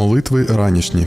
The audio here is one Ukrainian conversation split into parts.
Молитви ранішні.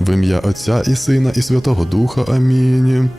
В ім'я Отця і Сина, і Святого Духа. Амінь.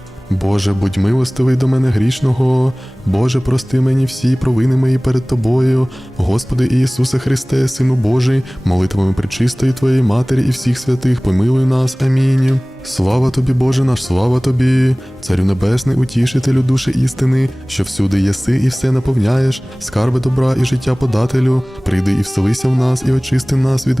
Боже, будь милостивий до мене грішного, Боже, прости мені всі провини мої перед Тобою, Господи Ісусе Христе, Сину Божий, молитвами причистої Твоєї Матері і всіх святих, помилуй нас. Амінь. Слава тобі, Боже наш, слава тобі, Царю Небесний, утішителю душі істини, що всюди єси і все наповняєш, скарби добра і життя подателю, прийди і вселися в нас, і очисти нас від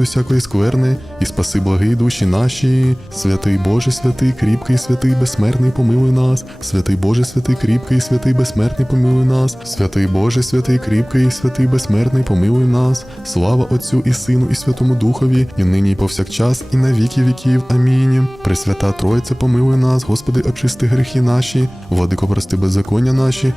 усякої скверни, і спаси благі душі наші. Святий Боже, святий, кріпкий, святий, безсмертний, помилуй нас, святий Боже, святий, кріпкий, святий, безсмертний, помилуй нас, святий Боже, святий, кріпкий, святий, безсмертний, помилуй нас. Слава Отцю і Сину, і Святому Духові, і нині, і повсякчас, і на віки віків. Амінь. Пресвята Тройце, помилуй нас, Господи, очисти гріхи наші, владико, прости беззаконня наші,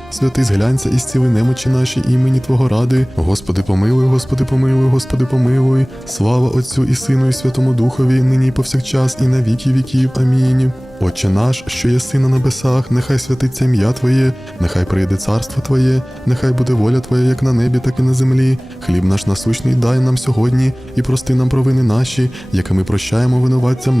святий зглянься і зціли немочі наші імені Твого ради. Господи, помилуй, Господи, помилуй, Господи, помилуй. Слава Отцю і Сину, і Святому Духові, нині і повсякчас, і на віки віків. Амінь. Отче наш, що єси на небесах, нехай святиться ім'я Твоє, нехай прийде царство Твоє, нехай буде воля Твоя, як на небі, так і на землі. Хліб наш насущний дай нам сьогодні, і прости нам провини наші, які ми прощаємо винуватцям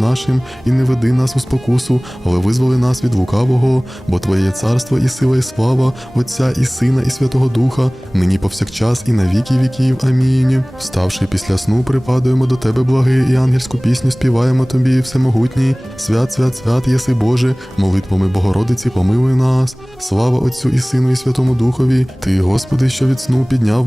нашим, і не веди нас у спокусу, але визволи нас від лукавого, бо Твоє є царство і сила, і слава, Отця і Сина, і Святого Духа, нині повсякчас, і на віки віків. Амінь. Вставши після сну, припадуємо до Тебе, благий, і ангельську пісню співаємо Тобі, всемогутній, свят, свят, свят, єси Боже, молитвами Богородиці, помилуй нас. Слава Отцю і Сину, і Святому Духові. Ти, Господи, що від сну підняв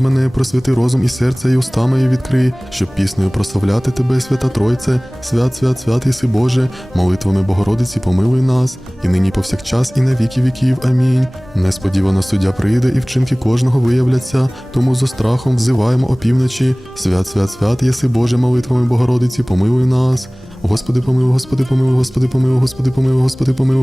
мене, просвяти розум і серце, і уста мої відкрий, щоб піснею прославляти Тебе, свята Тройце, свят, свят, свят, єси Боже, молитвами Богородиці, помилуй нас, і нині повсякчас, і на віки віків. Амінь. Несподівано суддя прийде, і вчинки кожного виявляться, тому зо страхом взиваємо опівночі. Свят, свят, свят, єси Боже, молитвами Богородиці, помилуй нас. Господи помилуй, Господи помилуй, Господи помилуй, Господи помилуй, Господи помилуй,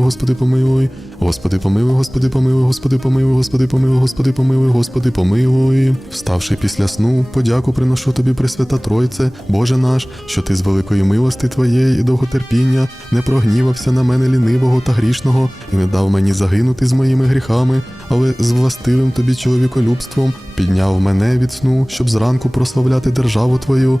Господи помилуй, Господи помилуй, Господи помилуй, Господи помилуй, Господи помилуй, Господи помилуй, Господи помилуй. Вставши після сну, подяку приношу тобі, Пресвята Тройце, Боже наш, що ти з великої милости Твоєї і довготерпіння не прогнівався на мене лінивого та грішного і не дав мені загинути з моїми гріхами, але з властивим тобі чоловіколюбством підняв мене від сну, щоб зранку прославляти державу Твою,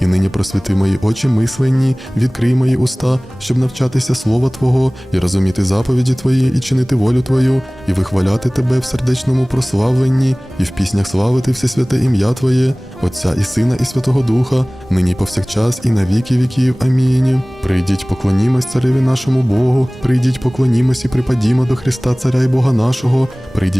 і нині просвіти мої очі мисленні, відкрий мої уста, щоб навчатися слова Твого і розуміти заповіді Твої, і чинити волю Твою, і вихваляти Тебе в сердечному прославленні, і в піснях славити все святе ім'я Твоє, Отця і Сина, і Святого Духа, нині повсякчас, і на віки віків. Амінь. Прийдіть, поклонімось цареві нашому Богу, прийдіть, поклонімось і припадімо до Христа, Царя і Бога нашого, прийдіть,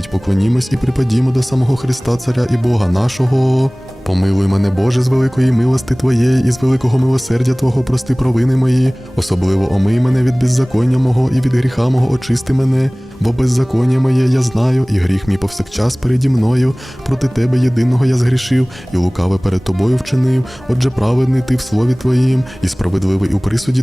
поклонімось і припадімо до самого Христа, Царя і Бога нашого. Помилуй мене, Боже, з великої милости Твоєї і з великого милосердя Твого прости провини мої, особливо омий мене від беззаконня мого і від гріха мого очисти мене, бо беззаконня моє я знаю, і гріх мій повсякчас переді мною. Проти Тебе єдиного я згрішив, і лукаве перед Тобою вчинив. Отже, праведний ти в слові Твоїм, і справедливий у присуді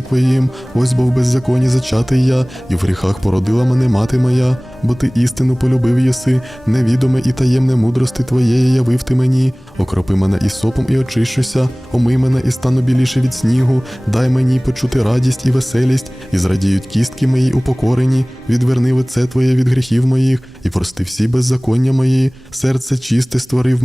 Твоїм. Ось бо в беззаконні зачатий я, і в гріхах породила мене мати моя. Бо ти істину полюбив єси, невідоме і таємне мудрости твоєї явив ти мені, окропи мене і сопом, і очищуся, омий мене і стану біліше від снігу, дай мені почути радість і веселість, і зрадіють кістки мої упокорені, відверни лице твоє від гріхів моїх, і прости всі беззаконня мої, серце чисте створив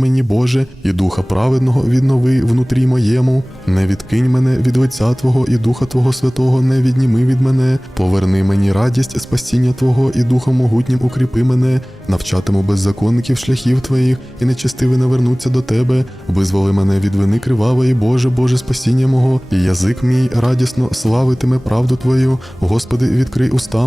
мені, Боже, і духа праведного віднови внутрі моєму. Не відкинь мене від лиця Твого і Духа Твого Святого, не відніми від мене, поверни мені радість спасіння Твого і Духом могутнім укріпи мене, навчатиму беззаконників шляхів Твоїх, і нечестиві навернуться до Тебе, визволи мене від вини кривавої, Боже, Боже, спасіння мого, і язик мій радісно славитиме правду Твою. Господи, відкрий уста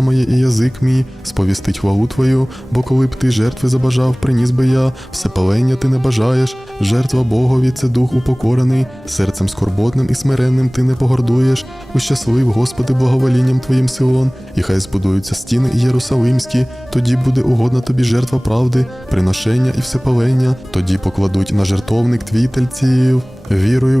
мої, і язик мій, сповістить хвалу Твою, бо коли б ти жертви забажав, приніс би я, всепалення ти не бажаєш, жертва Богові це дух упокорений, серцем скорботним і смиренним ти не погордуєш, ущаслив, Господи, благоволінням Твоїм Сион, і хай збудуються стіни Єрусалимські, тоді буде угодна тобі жертва правди, приношення і всепалення, тоді покладуть на жертовник твій тельців. Вірую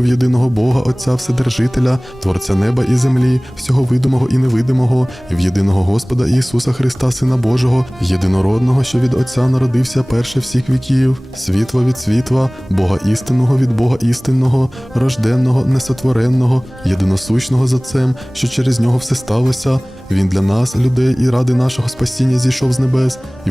в єдиного Бога, Отця Вседержителя, Творця неба і землі, всього видимого і невидимого, в єдиного Господа Ісуса Христа, Сина Божого, єдинородного, що від Отця народився перше всіх віків, світло від світла, Бога істинного від Бога істинного, рожденного, несотвореного, єдиносущного з Отцем, що через нього все сталося. Він для нас, людей і ради нашого спасіння зійшов з небес, і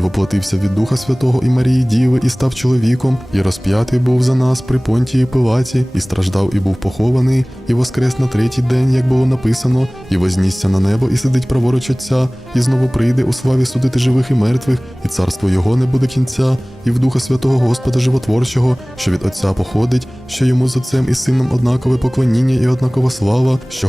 воплотився від Духа Святого і Марії Діви, і став чоловіком, і розп'ятий був за нас при понтії Пилаті, і страждав, і був похований, і воскрес на третій день, як було написано, і вознісся на небо, і сидить праворуч Отця, і знову прийде у славі судити живих і мертвих, і царство його не буде кінця, і в Духа Святого Господа Животворчого, що від Отця походить, що йому з Отцем і Сином однакове поклоніння і однакова слава, що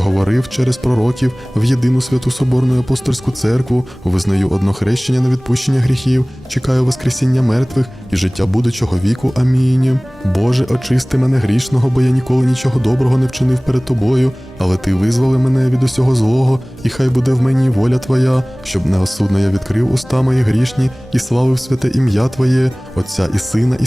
говорив через пророків в єдину святу соборну апостольську церкву, визнаю однохрещення на відпущення гріхів, чекаю воскресіння мертвих і життя будучого віку. Амінь. Боже, очисти мене грішного, бо я ніколи нічого доброго не вчинив перед тобою, але ти визволи мене від усього злого, і хай буде в мені воля Твоя, щоб неосудно я відкрив уста мої грішні і славив святе ім'я Твоє, Отця і Сина, і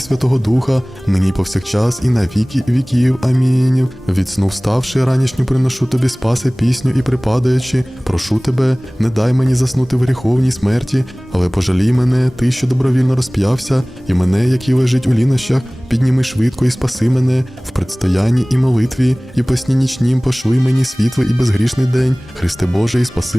Святого Духа, нині повсякчас, і на віки віків. Амінь. Від сну вставши, ранішню приношу тобі спаси пісню і припадаючи, прошу тебе, не дай мені заснути в гріховній смерті, але пожалій мене, ти, що добровільно розп'явся, і мене, який лежить у лінощах, підніми швидко і спаси мене в предстоянні і молитві, і по сні нічнім пошли мені світлий і безгрішний день. Христе Боже, і спаси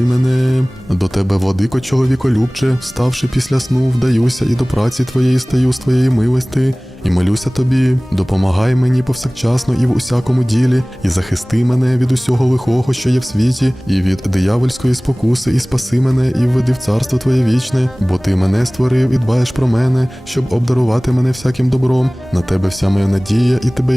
мене. До тебе, владико, чоловіколюбче, вставши після сну, вдаюся і до праці твоєї стаю з твоєї милости. І молюся тобі, допомагай мені повсякчасно і в усякому ділі, і захисти мене від усього лихого, що є в світі, і від диявольської спокуси, і спаси мене, і введи в царство Твоє вічне, бо ти мене створив і дбаєш про мене, щоб обдарувати мене всяким добром. На тебе вся моя надія, і тебе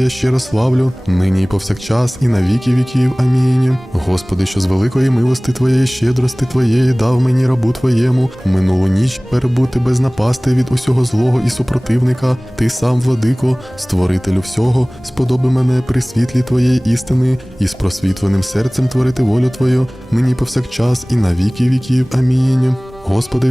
я щиро славлю, нині і повсякчас, і на віки віків. Амінь. Господи, що з великої милости Твоєї щедрости Твоєї дав мені рабу Твоєму, минулу ніч перебути без напасти від усього злого і супротивника. Ти сам, владико, створителю всього, сподоби мене при світлі Твоєї істини і з просвітленим серцем творити волю Твою, нині повсякчас, і на віки віків. Амінь. Господи,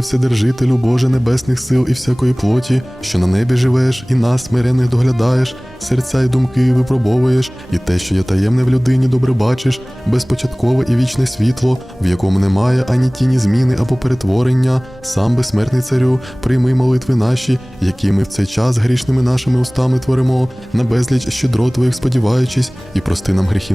Вседержителю, Боже небесних сил і всякої плоті, що на небі живеш, і нас, смирених, доглядаєш, серця й думки випробовуєш, і те, що є таємне в людині, добре бачиш, безпочаткове і вічне світло, в якому немає ані тіні зміни або перетворення, сам безсмертний царю, прийми молитви наші, які ми в цей час грішними нашими устами творимо, на безліч щедро твоїх сподіваючись, і прости нам гріхи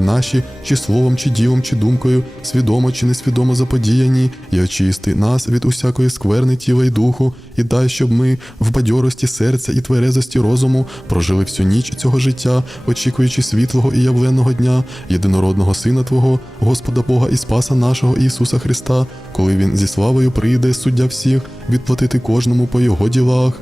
наші, чи словом, чи ділом, чи думкою, свідомо чи несвідомо заподіяні, і очисти нас від усякої скверни тіла й духу, і дай, щоб ми в бадьорості серця і тверезості розуму прожили всю ніч цього життя, очікуючи світлого і явленого дня, єдинородного Сина Твого, Господа Бога і Спаса нашого Ісуса Христа, коли Він зі славою прийде, суддя всіх, відплатити кожному по його ділах.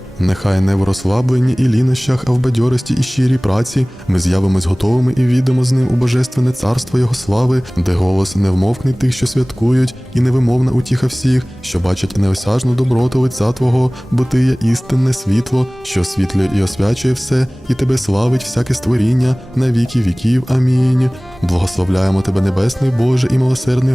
Нехай не в розслабленні і лінощах, а в бадьорості і щирій праці ми з'явимось готовими і війдемо з ним у божественне царство Його слави, де голос не вмовкне тих, що святкують, і невимовна утіха всіх, що бачать неосяжну доброту лиця Твого, бо Ти є істинне світло, що освітлює і освячує все, і тебе славить всяке створіння на віки віків. Амінь. Благословляємо Тебе, Небесний Боже і милосердний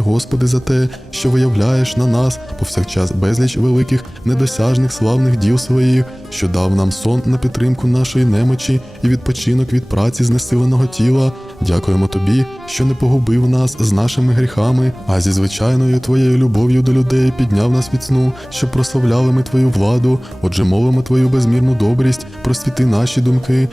Господи, за те, що виявляєш на нас повсякчас безліч великих, недосяжних славних діл своїх, що дав нам сон на підтримку нашої немочі і відпочинок від праці знесиленого тіла. Дякуємо Тобі, що не погубив нас з нашими гріхами, а зі звичайною Твоєю любов'ю до людей підняв нас від сну, щоб прославляли ми Твою владу. Отже, мовимо Твою безмірну добрість, просвіти наші думки,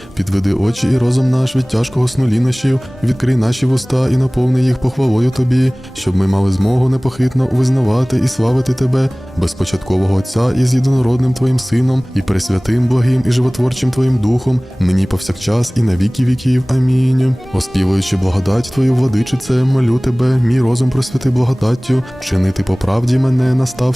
підведи очі і розум наш від тяжкого сну лінощів, відкрий наші вуста і наповни їх похвалою Тобі, щоб ми мали змогу непохитно визнавати і славити Тебе, безпочаткового Отця і з єдинородним Твоїм Сином, і пресвятим, благим і животворчим Твоїм Духом, нині повсякчас і на віки віків. Амінь. Оспівуючи благодать Твою, владичице, молю Тебе, мій розум просвяти благодаттю, чинити по правді мене, настав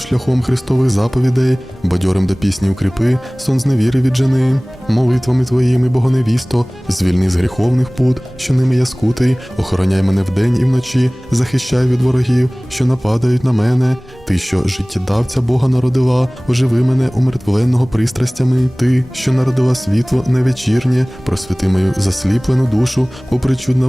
шляхом Христових заповідей, бадьорим до пісні укріпи, сон з невіри віджени, молитвами Твоїми, Богоневісто, звільни з гріховних пут, що ними я скутий, охороняй мене вдень і вночі, захищай від ворогів, що нападають на мене. Ти, що життєдавця Бога народила, оживи мене умертвленого пристрастями, ти, що народила світло невечірнє, просвіти мою засліплену душу, о причудна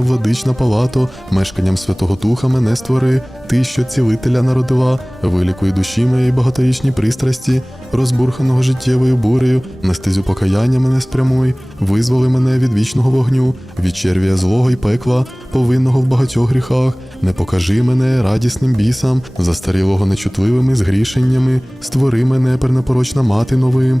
владична палато, мешканням Святого Духа мене створи, ти, що цілителя народила, вилікуй душі моєї багаторічні пристрасті, розбурханого життєвою бурею, на стезю покаяння мене спрямуй, визволи мене від вічного вогню, від червія злого й пекла, повинного в багатьох гріхах, не покажи мене радісним бісам, застарілого нечутливими згрішеннями, створи мене пернепорочна мати новим,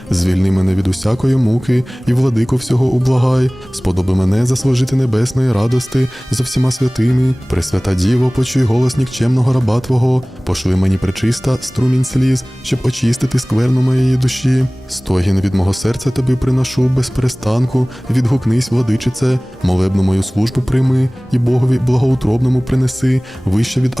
звільни мене від усякої муки, і владику всього ублагай, сподоби мене заслужити небесної радости за всіма святими, Пресвята Діво, почуй голос нікчем нікчемного раба Твого, пошли мені причиста струмінь сліз, щоб очистити скверну моєї душі. Стогін від мого серця тобі приношу без перестанку, відгукнись, владичице, молебну мою службу прийми, і Богові благоутробному принеси, вище від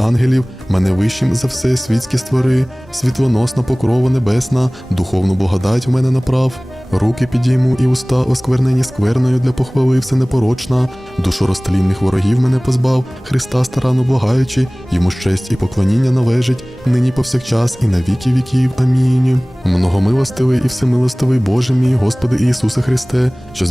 ангелів, мене вищим за все світське створи, світлоносна покрова небесна, духовну благодать в мене направ. Руки підійму і уста осквернені скверною для похвали все непорочна, душу розтлінних ворогів мене позбав, Христа старано благаючи, йому ж честь і поклоніння належить, нині повсякчас і на віки віків. Амінь. Многомилостивий і всемилостивий Боже мій, Господи Ісусе Христе, що з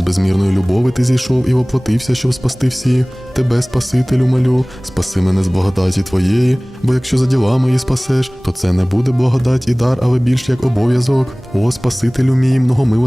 безмірної любові ти зійшов і воплотився, щоб спасти всіх. Тебе, Спасителю, молю, спаси мене з благодаті Твоєї, бо якщо за діла мої спасеш, то це не буде благодать і дар, але більш як обов'язок. О, Спасителю мій, многомилостивий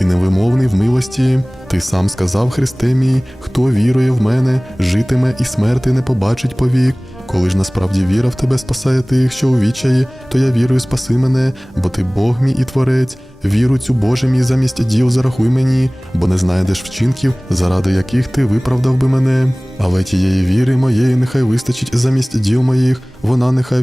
і невимовний в милості. Ти сам сказав, Христе мій, хто вірує в мене, житиме і смерти не побачить повік. Коли ж насправді віра в тебе спасає тих, що у вічаї, то я вірую, спаси мене, бо ти Бог мій і Творець. Віру цю Боже мій замість діл зарахуй мені, бо не знайдеш вчинків, заради яких ти виправдав би мене. Але тієї віри моєї нехай вистачить замість діл моїх, вона нехай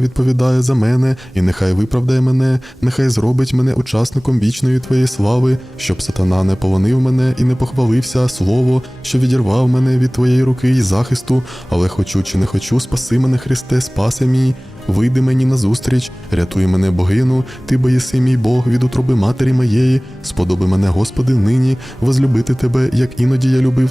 відповідає за мене, і нехай виправдає мене, нехай зробить мене учасником вічної твоєї слави, щоб сатана не полонив мене і не похвалився слово, що відірвав мене від твоєї руки і захисту, але хочу чи не хочу, спаси мене, Христе, спаси мій. Вийди мені назустріч, рятуй мене богину, ти бо єси мій Бог від утроби матері моєї, сподоби мене, Господи, нині, возлюбити тебе, як іноді я любив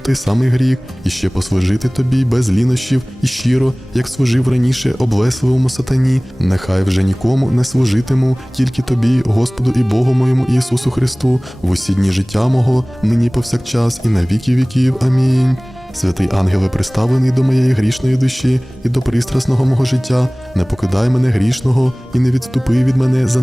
той самий гріх, і ще послужити тобі без лінощів і щиро, як служив раніше облесливому сатані. Нехай вже нікому не служитиму, тільки тобі, Господу і Богу моєму Ісусу Христу, в усі дні життя мого, нині повсякчас і на віки віків. Амінь. Святий ангеле, приставлений до моєї грішної душі і до пристрасного мого життя, не покидай мене грішного і не відступи від мене за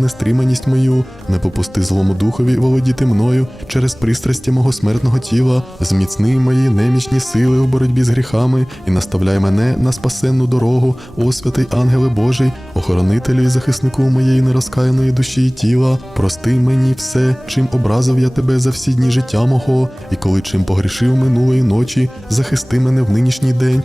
нестриманість мою, не попусти злому духові володіти мною через пристрасті мого смертного тіла, зміцни мої немічні сили у боротьбі з гріхами і наставляй мене на спасенну дорогу, о святий ангеле Божий, охоронителю і захиснику моєї нерозкаяної душі і тіла, прости мені все, чим образив я тебе за всі дні життя мого, і коли чим погрішив минулої ночі, захисти мене в нинішній день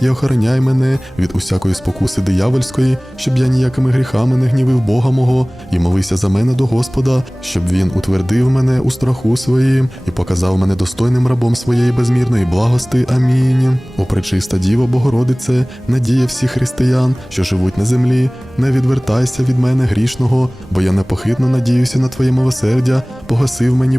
і охороняй мене від усякої спокуси диявольської, щоб я ніякими гріхами не гнівив Бога мого, і молися за мене до Господа, щоб він утвердив мене у страху своїм і показав мене достойним рабом своєї безмірної благости. Амінь. О пречиста Діво Богородице, надія всіх християн, що живуть на землі, не відвертайся від мене грішного, бо я непохитно надіюся на Твоє милосердя, погасив мені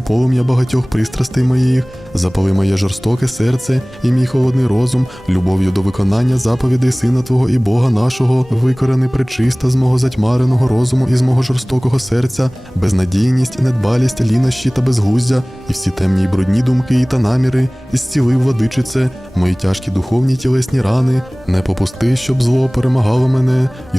полум'я багатьох пристрастей моїх, запали моє жорстоке серце і мій холодний розум, любов'ю до виконання заповідей Сина Твого і Бога нашого, викорений пречиста з мого затьмареного розуму і з мого жорстокого серця, безнадійність, недбалість, лінощі та безглуздя, і всі темні й брудні думки та наміри, і зцілив владичице, мої тяжкі духовні тілесні рани, не попусти, щоб зло перемагало мене, і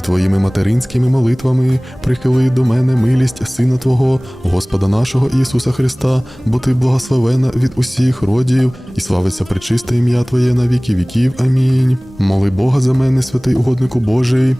твоїми материнськими молитвами прихили до мене милість Сина Твого, Господа нашого Ісуса Христа, бо Ти благословена від усіх родів, і славиться пречисте ім'я Твоє на віки віків. Амінь. Моли Бога за мене, святий угоднику Божий.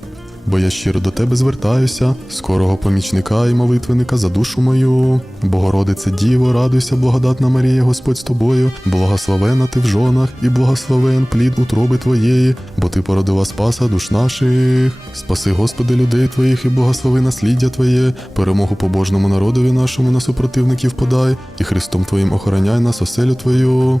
Бо я щиро до тебе звертаюся, скорого помічника і молитвенника за душу мою. Богородице Діво, радуйся, благодатна Марія, Господь з тобою, благословена ти в жонах, і благословен плід утроби твоєї, бо ти породила спаса душ наших. Спаси, Господи, людей твоїх, і благослови насліддя Твоє, перемогу побожному народові нашому на супротивників подай, і Христом Твоїм охороняй нас, оселю Твою.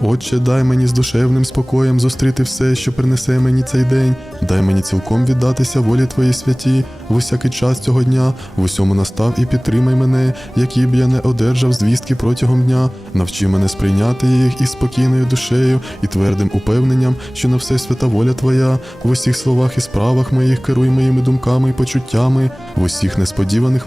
Отче, дай мені з душевним спокоєм зустріти все, що принесе мені цей день, дай мені цілком віддатися волі Твоїй святі, в усякий час цього дня, в усьому настав і підтримай мене, які б я не одержав звістки протягом дня, навчи мене сприйняти їх із спокійною душею і твердим упевненням, що на все свята воля Твоя, в усіх словах і справах моїх керуй моїми думками і почуттями, в усіх несподіваних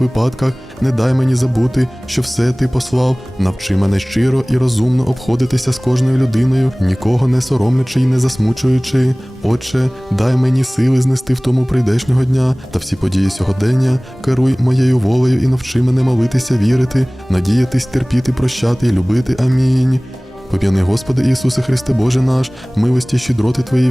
випадках не дай мені забути, що все ти послав, навчи мене щиро і розумно обходитися з кожною людиною, нікого не соромлячи і не засмучуючи. Отче, дай мені сили знести в тому прийдешнього дня та всі події сьогодення, керуй моєю волею і навчи мене молитися, вірити, надіятись, терпіти, прощати і любити. Амінь. Пом'яни, Господи Ісусе Христе Боже наш, милості щедроти Твої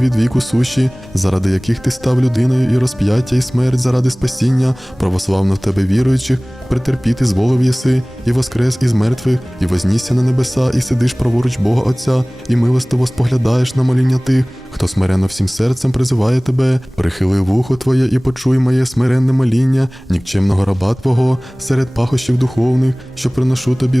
від віку суші, заради яких Ти став людиною і розп'яття, і смерть заради спасіння, православно в Тебе віруючих, претерпіти зволив єси, і воскрес із мертвих, і вознісся на небеса, і сидиш праворуч Бога Отця, і милостиво споглядаєш на моління тих, хто смиренно всім серцем призиває тебе, прихили вухо Твоє і почуй моє смиренне моління, нікчемного раба Твого, серед пахощів духовних, що приношу тобі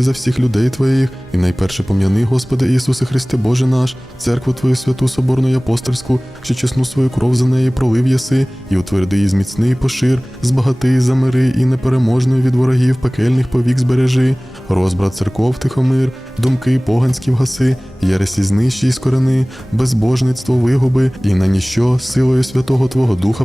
за всіх людей Твоїх, і найперше пом'яни, Господи Ісусе Христе Боже наш, церкву Твою святу соборну й апостольську, що чесну свою кров за неї пролив єси, і утверди її зміцни і пошир, збагати і замири, і непереможною від ворогів пекельних повік збережи, розбрат церков тихомир, думки поганські вгаси, єресі знищі і скорени, безбожництво вигуби, і на ніщо силою Святого Твого Духа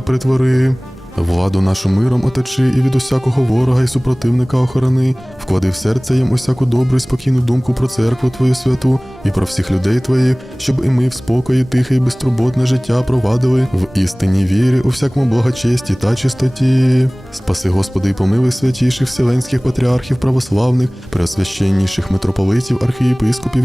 притвори. Владу нашу миром оточи і від усякого ворога і супротивника охорони, вклади в серце їм усяку добру і спокійну думку про церкву Твою святу і про всіх людей Твоїх, щоб і ми в спокої тихе і безтурботне життя провадили в істинній вірі, у всякому благочесті та чистоті. Спаси, Господи, і помилуй святіших вселенських патріархів православних, преосвященніших митрополитів, архієпископів,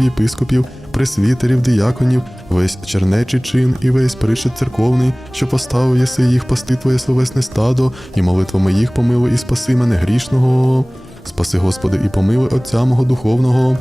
єпископів, пресвітерів, дияконів, весь чернечий чин і весь пришит церковний, що поставив єси їх пасти Твоє словесне стадо, і молитвами їх помилуй і спаси мене грішного. Спаси, Господи, і помилуй Отця мого духовного,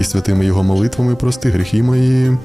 і святими його молитвами прости гріхи мої.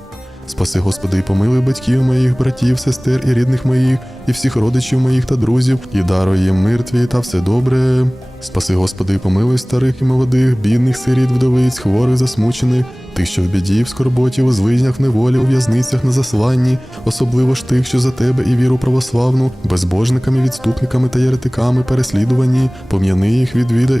Спаси, Господи, і помилуй батьків моїх, братів, сестер і рідних моїх, і всіх родичів моїх та друзів, і даруй їм мир твій та все добре. Спаси, Господи, і помилуй старих і молодих, бідних, сиріт, вдовиць, хворих, засмучених, тих, що в біді, в скорботі, у злизнях, неволі, у в'язницях, на засланні, особливо ж тих, що за тебе і віру православну, безбожниками, відступниками та єретиками переслідувані, пом'яни їх, відвідай,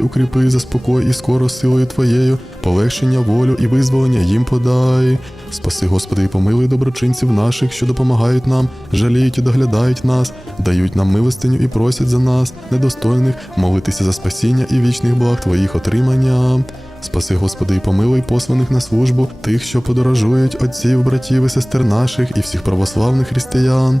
укріпи, заспокой і скоро силою Твоєю, полегшення, волю і визволення їм подай. Спаси, Господи, і помилуй доброчинців наших, що допомагають нам, жаліють і доглядають нас, дають нам милостиню і просять за нас, недостойних, молитися за спасіння і вічних благ Твоїх отримання. Спаси, Господи, і помилуй посланих на службу, тих, що подорожують, отців, братів і сестер наших і всіх православних християн.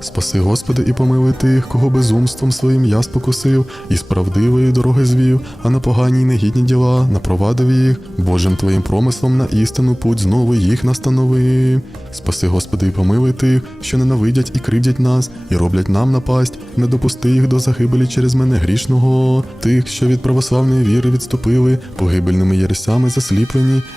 Спаси, Господи, і помилуй тих, кого безумством своїм я спокусив, і з правдивої дороги звів, а на погані й негідні діла напровадив їх, Божим Твоїм промислом на істину путь знову їх настанови. Спаси, Господи, і помилуй тих, що ненавидять і кривдять нас, і роблять нам напасть, не допусти їх до загибелі через мене грішного, тих, що від православної віри відступили, погибельними єресями засліплені,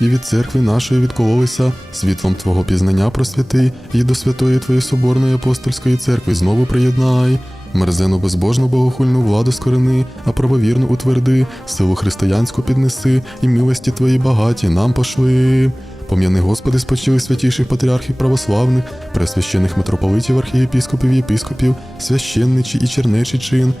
і від церкви нашої відкололися, світлом Твого пізнання просвяти, і до святої Твоєї соборної апостольської церкви знову приєднай. Мерзену безбожну богохульну владу скорени, а правовірну утверди, силу християнську піднеси, і милості твої багаті нам пошли. Пом'яни, Господи, спочили святіших патріархів православних, пресвящених митрополитів, архієпіскопів, єпископів, священничий і чернечий чин,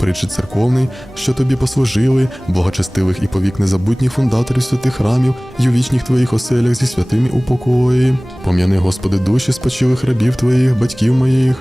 причит церковний, що тобі послужили, благочестивих і повік незабутніх фундаторів святих храмів, й у вічних твоїх оселях зі святими у покої. Пом'яни, Господи, душі спочилих рабів твоїх, батьків моїх.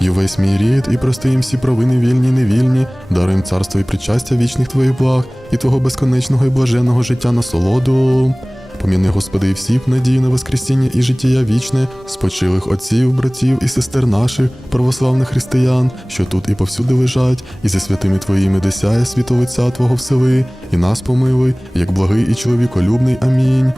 І весь мій рід, і прости їм всі провини вільні й невільні, даруй їм царство і причастя вічних твоїх благ, і твого безконечного і блаженного життя насолоду. Поміни, Господи, і всіх надії на Воскресіння і життя вічне, спочилих отців, братів і сестер наших, православних християн, що тут і повсюди лежать, і зі святими Твоїми досяє світовиця Твого всели, і нас помилуй, як благий і чоловіколюбний. Амінь.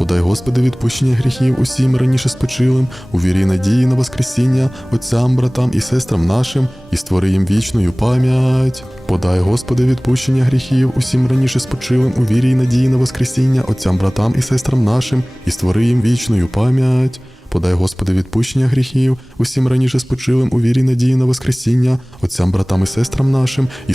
Подай, Господи, відпущення гріхів усім раніше спочилим, у вірі надії на Воскресіння, отцям, братам і сестрам нашим, і створи їм вічною пам'ять. Подай, Господи, відпущення гріхів усім раніше спочилим, у вірі надії на Воскресіння, отцям, братам і сестрам нашим, і створи їм вічною пам'ять. Подай, Господи, відпущення гріхів, усім раніше спочилим у вірі надії на Воскресіння, отцям, братам і сестрам нашим, і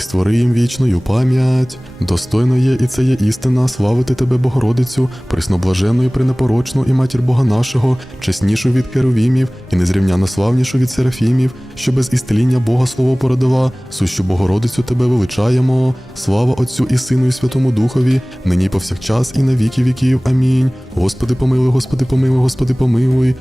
створи їм вічною пам'ять. Достойно є, і це є істина, славити Тебе, Богородицю, присноблажену і пренепорочну, і матір Бога нашого, чеснішу від херувімів, і незрівняно славнішу від серафімів, що без істеління Бога слово породила, сущу Богородицю Тебе величаємо. Слава Отцю і Сину, і Святому Духові, нині повсякчас, і на віки віків. Амінь. Господи, помилуй, Господи, помилуй, Господи, помилуй.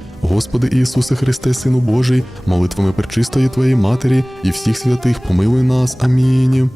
Господи Ісусе Христе, Сину Божий, молитвами пречистої Твоєї Матері і всіх святих помилуй нас. Амінь.